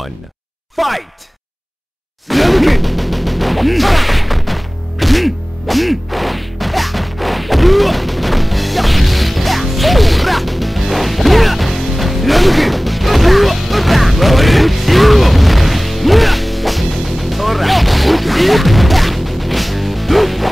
one. Fight!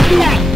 KO!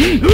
Hmm.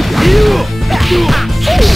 you!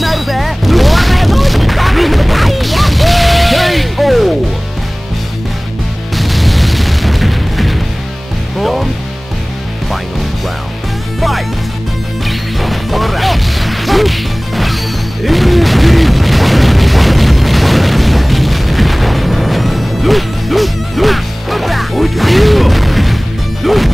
KO!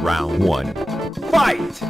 Round one. Fight!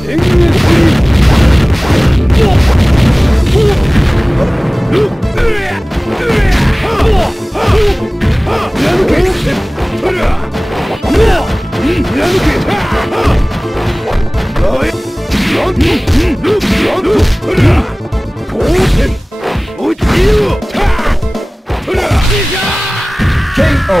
KO!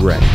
Ready.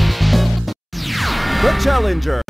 The challenger.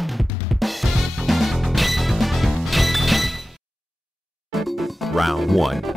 Round one.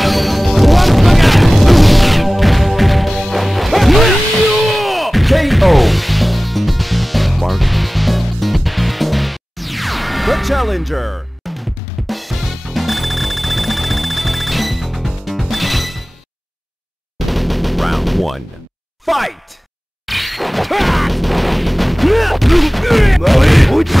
落ちよ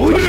おいらな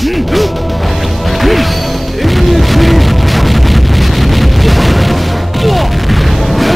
うん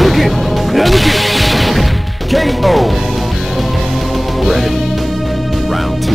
Nanokin! Nanokin! KO! Ready. Round two.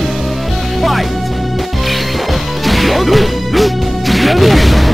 Fight! Nanokin! Nanokin!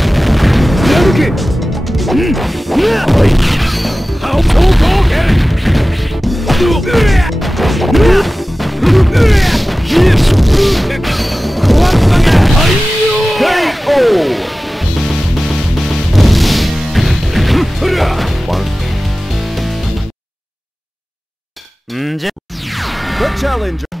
The challenger.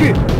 KO!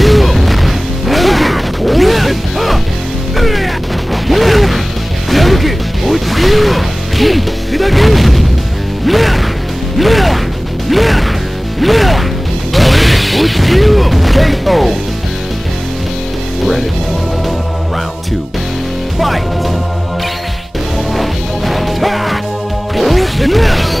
KO!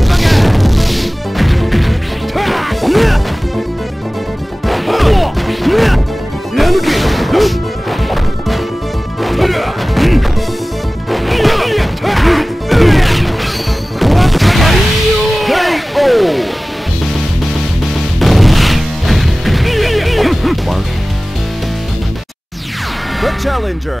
Challenger.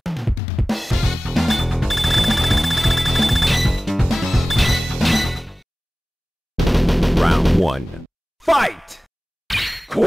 Round one. Fight! KO.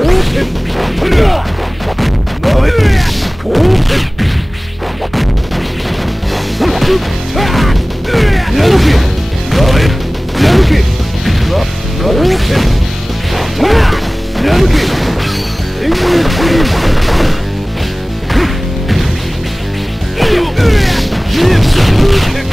Yeah! Yeah!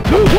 KO.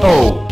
KO.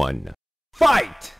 One. Fight!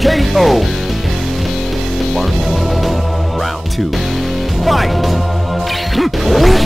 KO. Round two.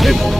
Hey!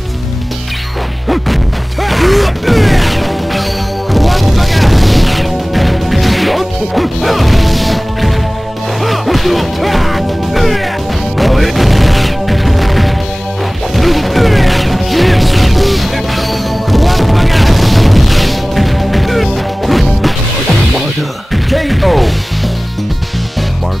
Marco.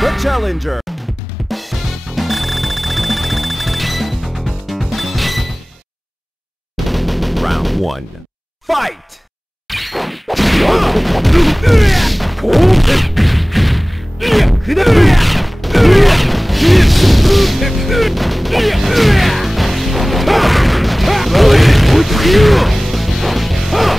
The challenger. Round one. Fight!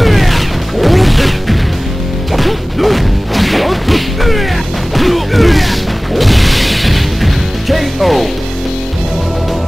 KO!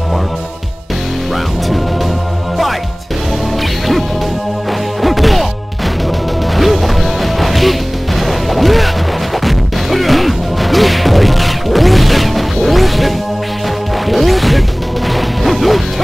Mark. Round two. Fight! KO! KO! KO! Fight!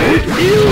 砕けよ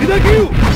砕けよ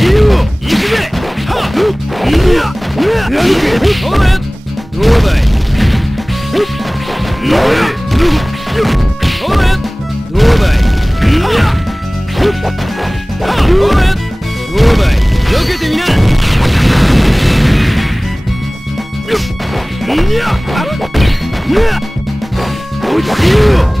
KO!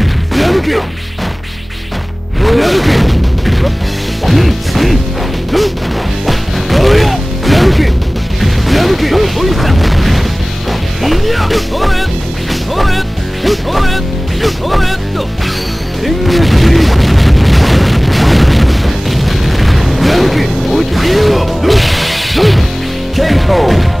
KO.